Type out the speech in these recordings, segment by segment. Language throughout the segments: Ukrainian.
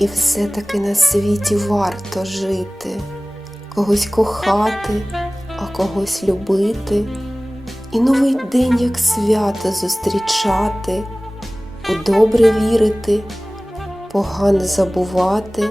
І все-таки на світі варто жити, когось кохати, а когось любити, і новий день, як свято зустрічати, у добре вірити, погане забувати,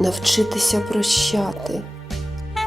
навчитися прощати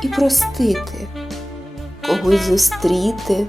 і простити, когось зустріти,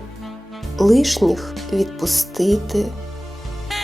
лишніх відпустити,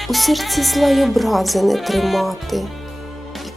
у серці зла й образи не тримати,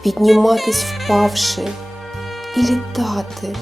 підніматись впавши, і літати.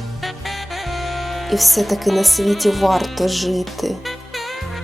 І все-таки на світі варто жити,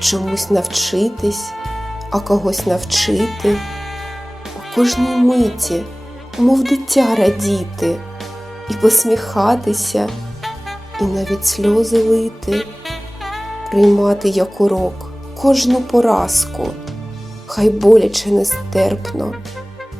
чомусь навчитись, а когось навчити, у кожній миті, мов дитя радіти, і посміхатися, і навіть сльози лити, приймати як урок кожну поразку, хай боляче нестерпно,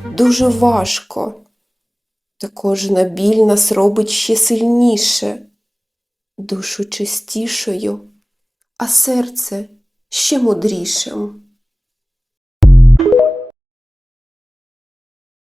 дуже важко, та кожна біль нас робить ще сильніше душу чистішою, а серце ще мудрішим.